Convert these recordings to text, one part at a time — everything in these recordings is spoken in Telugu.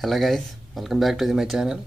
Hello guys welcome back to the my channel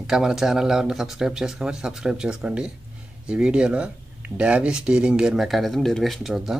ఇంకా మన ఛానల్ ఎవరైనా సబ్స్క్రైబ్ చేసుకోవాలి సబ్స్క్రైబ్ చేసుకోండి. ఈ వీడియోలో Davis steering gear mechanism derivation చూద్దాం.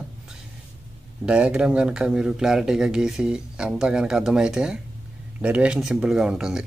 డయాగ్రామ్ కనుక మీరు క్లారిటీగా గీసి అంతా కనుక అర్థమైతే డెరివేషన్ సింపుల్గా ఉంటుంది.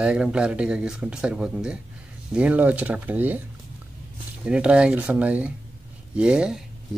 డయాగ్రామ్ క్లారిటీగా గీసుకుంటే సరిపోతుంది. దీనిలో వచ్చేటప్పటికి ఎన్ని ట్రయాంగిల్స్ ఉన్నాయి? A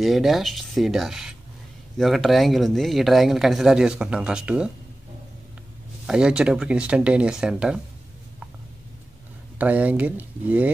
A dash C dash ఇది ఒక ట్రయాంగిల్ ఉంది. ఈ ట్రయాంగిల్ కన్సిడర్ చేసుకుంటున్నాం ఫస్ట్ ఐ వచ్చేటప్పటికి instantaneous centre triangle A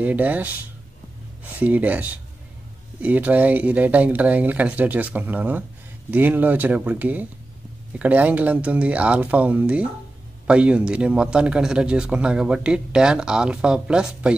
A dash C dash ఈ ట్రయా ఈ రైట్ యాంగిల్ ట్రయాంగిల్ కన్సిడర్ చేసుకుంటున్నాను. దీనిలో వచ్చేటప్పటికి ఇక్కడ యాంగిల్ ఎంత ఉంది? ఆల్ఫా ఉంది పై ఉంది. నేను మొత్తాన్ని కన్సిడర్ చేసుకుంటున్నాను కాబట్టి tan alpha plus pi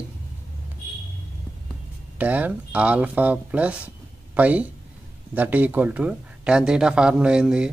tan alpha plus pi that equal to tan theta formula ఏంది?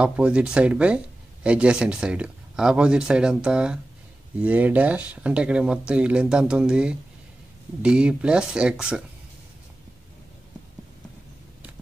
Opposite side by adjacent side opposite side ఎంత ఏ డాష్ అంటే ఇక్కడ మొత్తం ఈ లెంత్ ఎంత ఉంది? D plus X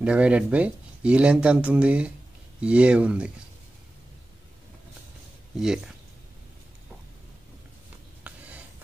divided by ఈ లెంత్ ఎంత ఉంది? ఏ ఉంది. ఏ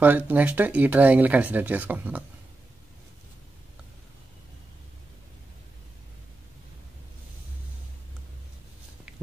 ఫర్ నెక్స్ట్ ఈ ట్రయాంగిల్ కన్సిడర్ చేసుకుంటున్నాం.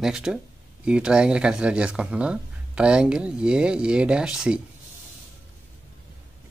నెక్స్ట్ ఈ ట్రయాంగిల్ కన్సిడర్ చేసుకుంటున్నాం. Triangle A A dash C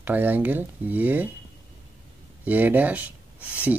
triangle A A dash C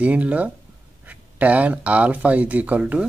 దీనిలో ట్యాన్ ఆల్ఫా ఇది equal to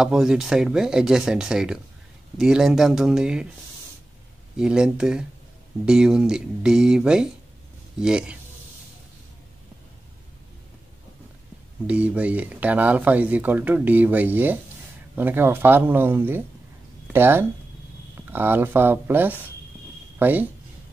opposite side by adjacent side ఈ లెంత్ ఎంత ఉంది? ఈ లెంత్ డి ఉంది. D by A D by A tan alpha is equal to D by A మనకి ఒక ఫార్ములా ఉంది. Tan alpha plus pi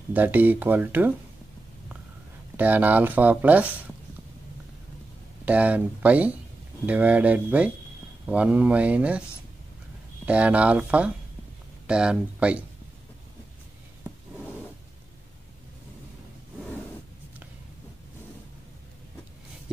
that equal to tan alpha plus tan pi divided by one minus tan alpha tan pi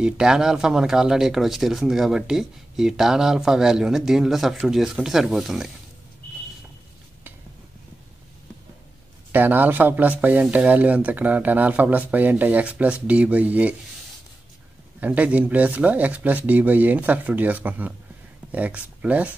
ఈ టాన్ ఆల్ఫా మనకు ఆల్రెడీ ఇక్కడ వచ్చి తెలుస్తుంది కాబట్టి ఈ టాన్ ఆల్ఫా వాల్యూని దీనిలో సబ్స్టిట్యూట్ చేసుకుంటే సరిపోతుంది. టెన్ ఆల్ఫా ప్లస్ పై అంటే వాల్యూ ఎంత ఇక్కడ? టెన్ ఆల్ఫా ప్లస్ పై అంటే X plus D by A అంటే దీని ప్లేస్లో ఎక్స్ ప్లస్ డి బై ఏని సబ్స్టిట్యూట్ చేసుకుంటున్నాం. X plus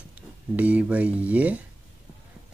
D by A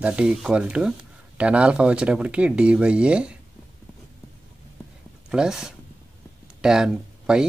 that equal to tan alpha వచ్చేటప్పటికి D by A plus tan pi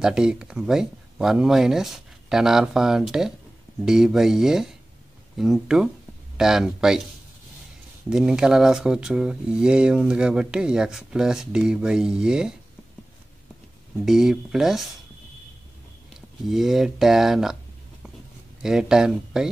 that ఈ by one minus tan alpha అంటే D by A into tan pi. దీన్ని ఇంకా ఎలా రాసుకోవచ్చు? ఏ ఉంది కాబట్టి X plus D by A D plus A tan A tan pi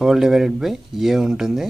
whole divided by A ఉంటుంది?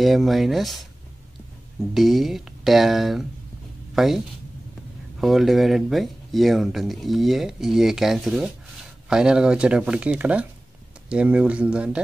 A minus D tan pi whole divided by A ఉంటుంది. ఈఏ ఈఏ క్యాన్సిల్ ఫైనల్గా వచ్చేటప్పటికి ఇక్కడ ఏం మిగులుతుంది అంటే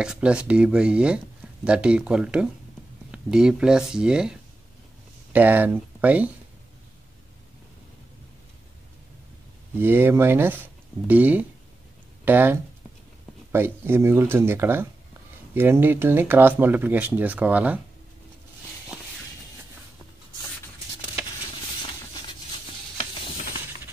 X plus D by A that equal to D plus A tan pi A minus D tan pi ఇది మిగులుతుంది ఇక్కడ. ఈ రెండింటిని క్రాస్ మల్టిప్లికేషన్ చేసుకోవాలా?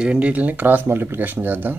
ఈ రెండింటిని క్రాస్ మల్టిప్లికేషన్ చేద్దాం.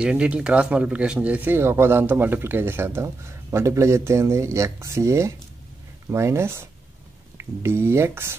ఈ రెండింటిని క్రాస్ మల్టిప్లికేషన్ చేసి ఒక్కో దాంతో మల్టిప్లికే చేసేద్దాం. మల్టిప్లై చేస్తే ఏంది? X A minus D X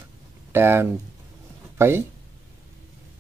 tan pi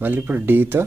మళ్ళీ ఇప్పుడు డితో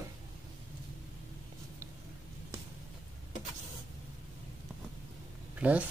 plus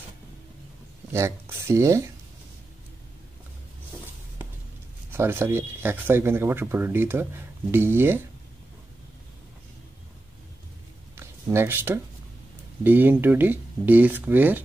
X A sorry sorry X అయిపోయింది కాబట్టి ఇప్పుడు డితో D A next D into D D square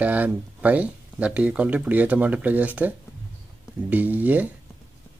tan pi that equal to ఇప్పుడు ఏతో మల్టిప్లై చేస్తే D A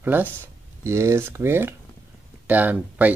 plus A square tan pi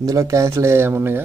ఇందులో క్యాన్సిల్ అయ్యా ఏమున్నాయా?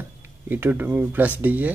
ఇటు ప్లస్ డిఏ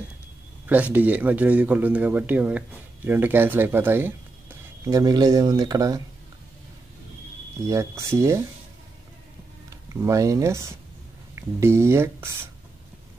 ప్లస్ డిఏ మధ్యలో ఇది కొలు ఉంది కాబట్టి ఈ రెండు క్యాన్సిల్ అయిపోతాయి. ఇంకా మిగిలేదు ఏముంది ఇక్కడ? X A minus D X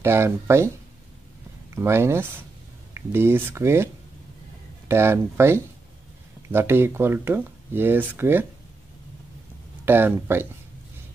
tan pi minus D square tan pi that equal to A square tan pi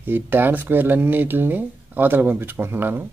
ఈ ట్యాన్ స్క్వేర్లన్నిటిని అవతల పంపించుకుంటున్నాను.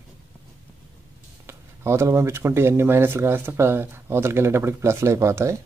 అవతల పంపించుకుంటే ఎన్ని మైనస్లు కాస్తే ప్ల- అవతలకి వెళ్ళేటప్పటికి ప్లస్లు అయిపోతాయి.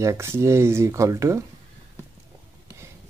X A is equal to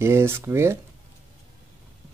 A square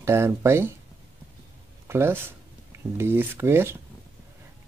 tan pi plus D square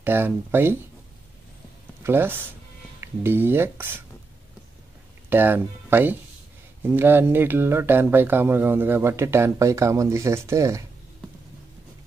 tan pi plus D X tan pi ఇందులో అన్నిటిలో ట్యాన్ పై కామన్గా ఉంది కాబట్టి ట్యాన్ పై కామన్ తీసేస్తే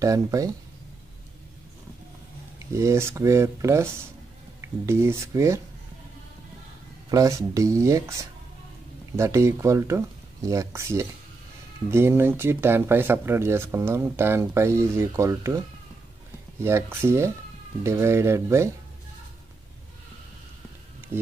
tan pi A square plus D square plus D X that equal to X A దీని నుంచి ట్యాన్ పై సపరేట్ చేసుకుందాం. Tan pi is equal to X A divided by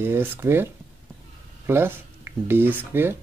A square plus D square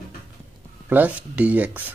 plus D X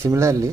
similarly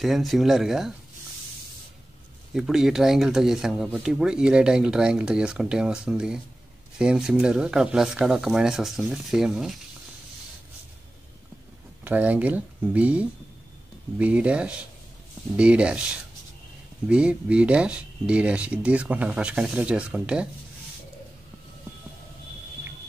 same సిమిలర్గా ఇప్పుడు ఈ ట్రయాంగిల్తో చేసాం కాబట్టి ఇప్పుడు ఈ రైట్ యాంగిల్ ట్రయాంగిల్తో చేసుకుంటే ఏమొస్తుంది? సేమ్ సిమిలర్ ఇక్కడ ప్లస్ కాడ ఒక మైనస్ వస్తుంది. Same triangle B B dash D dash B B dash D dash ఇది తీసుకుంటున్నాను. ఫస్ట్ కన్సిడర్ చేసుకుంటే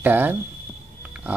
tan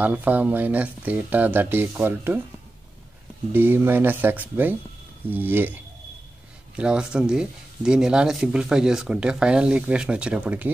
alpha minus theta that equal to D minus X by A ఇలా వస్తుంది. దీన్ని ఇలానే సింప్లిఫై చేసుకుంటే ఫైనల్ ఈక్వేషన్ వచ్చేటప్పటికి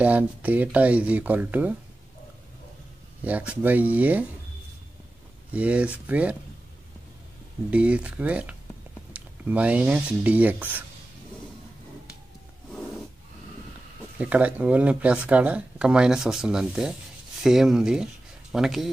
tan theta is equal to X by A A square D square minus D X ఇక్కడ ఓన్లీ ప్లస్ కాడ? ఇంకా మైనస్ వస్తుంది అంతే సేమ్ ఉంది. మనకి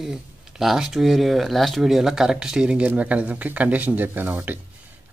లాస్ట్ వీడియో లాస్ట్ వీడియోలో కరెక్ట్ స్టీరింగ్ గేర్ మెకానిజంకి కండిషన్ చెప్పాను ఒకటి.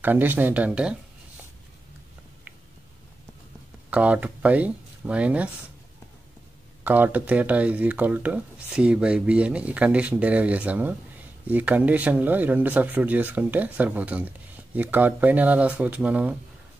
కండిషన్ ఏంటంటే cot pi minus cot theta is equal to C by B అని ఈ కండిషన్ డెరైవ్ చేసాము ఈ కండిషన్లో ఈ రెండు సబ్స్టిట్యూట్ చేసుకుంటే సరిపోతుంది. ఈ కాట్ పైన ఎలా రాసుకోవచ్చు మనం?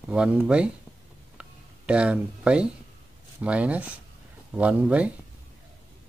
One by tan pi minus one by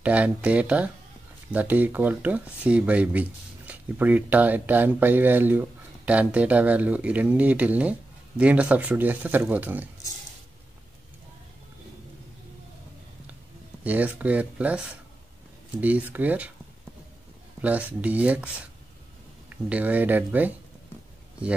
tan theta that equal to C by B ఇప్పుడు ఈ టా tan pi value tan theta value ఈ రెండింటిని దీంట్లో సబ్స్టిట్యూట్ చేస్తే సరిపోతుంది. A square plus D square plus D X divided by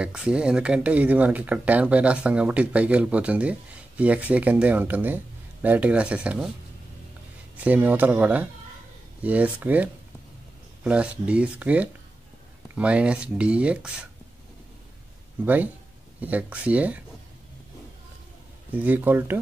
X A ఎందుకంటే ఇది మనకి ఇక్కడ ట్యాన్ పై రాస్తాం కాబట్టి ఇది పైకి వెళ్ళిపోతుంది. ఈ ఎక్స్ఏ కిందే ఉంటుంది. డైరెక్ట్గా రాసేసాను. సేమ్ యువతలు కూడా. A square plus D square minus D X by X A ఇది equal to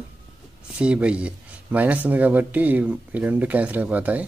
C by A minus ఉంది కాబట్టి ఈ రెండు క్యాన్సిల్ అయిపోతాయి.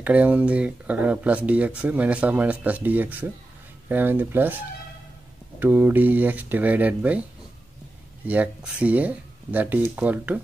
ఇక్కడ ఏముంది అక్కడ plus D X minus of minus plus D X ఇక్కడ ఏమైంది? Plus two D X divided by X A that equal to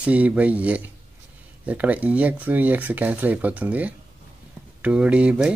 C by A ఇక్కడ ఈఎక్స్ ఈఎక్స్ క్యాన్సిల్ అయిపోతుంది. Two D by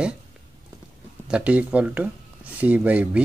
A that equal to C by B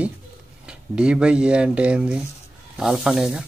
D by A అంటే ఏంది? ఆల్ఫానేగా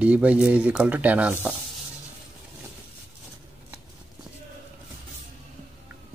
D by A is equal to tan alpha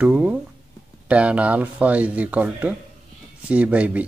two tan alpha is equal to C by B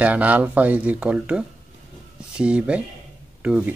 tan alpha is equal to C by two B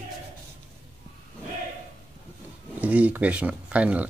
ఇది ఈక్వేషన్ ఫైనల్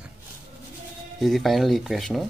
ఇది ఫైనల్ ఈక్వేషను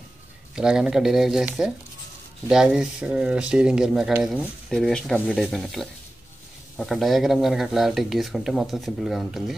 ఇలా కనుక డిరైవ్ చేస్తే Davis steering gear mechanism derivation complete అయిపోయినట్లే. ఒక డయాగ్రామ్ కనుక క్లారిటీ గీసుకుంటే మొత్తం సింపుల్గా ఉంటుంది.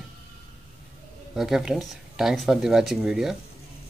Okay friends thanks for the watching video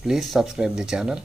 please subscribe the channel